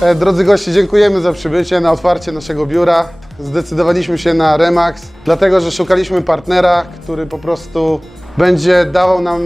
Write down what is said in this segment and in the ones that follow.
E, Drodzy goście, dziękujemy za przybycie na otwarcie naszego biura. Zdecydowaliśmy się na Remax, dlatego że szukaliśmy partnera, który po prostu będzie dawał nam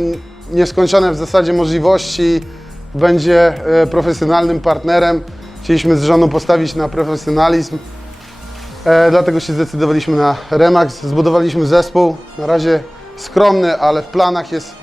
nieskończone w zasadzie możliwości, będzie e, profesjonalnym partnerem. Chcieliśmy z żoną postawić na profesjonalizm, e, dlatego się zdecydowaliśmy na Remax. Zbudowaliśmy zespół, na razie skromny, ale w planach jest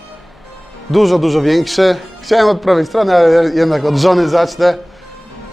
dużo, dużo większy. Chciałem od prawej strony, ale jednak od żony zacznę.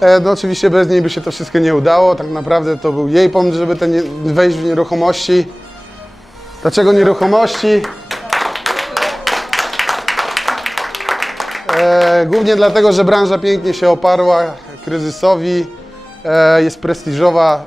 E, No oczywiście bez niej by się to wszystko nie udało. Tak naprawdę to był jej pomysł, żeby ten wejść w nieruchomości. Dlaczego nieruchomości? E, głównie dlatego, że branża pięknie się oparła kryzysowi, e, jest prestiżowa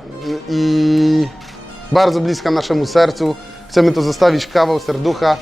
i bardzo bliska naszemu sercu. Chcemy to zostawić kawał serducha.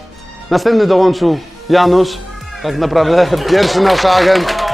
Następny dołączył Janusz, tak naprawdę pierwszy nasz agent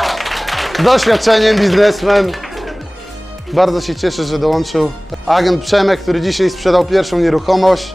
doświadczeniem, biznesmen. Bardzo się cieszę, że dołączył agent Przemek, który dzisiaj sprzedał pierwszą nieruchomość.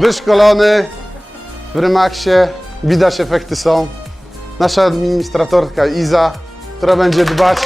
Wyszkolony w Remaxie, widać efekty są. Nasza administratorka Iza, która będzie dbać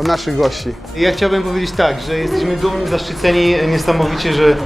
o naszych gości. Ja chciałbym powiedzieć tak, że jesteśmy dumni, zaszczyceni niesamowicie, że,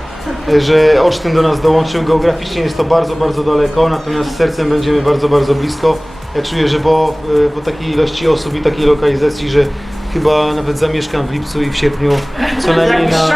że Olsztyn do nas dołączył. Geograficznie jest to bardzo, bardzo daleko, natomiast sercem będziemy bardzo, bardzo blisko. Ja czuję, że po, po takiej ilości osób i takiej lokalizacji, że chyba nawet zamieszkam w lipcu i w sierpniu co najmniej na...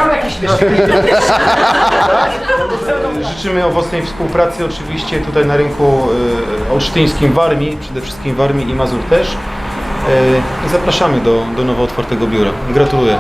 Życzymy owocnej współpracy oczywiście tutaj na rynku e, olsztyńskim w Armii, przede wszystkim w Armii i Mazur też. E, zapraszamy do, do nowo otwartego biura. Gratuluję.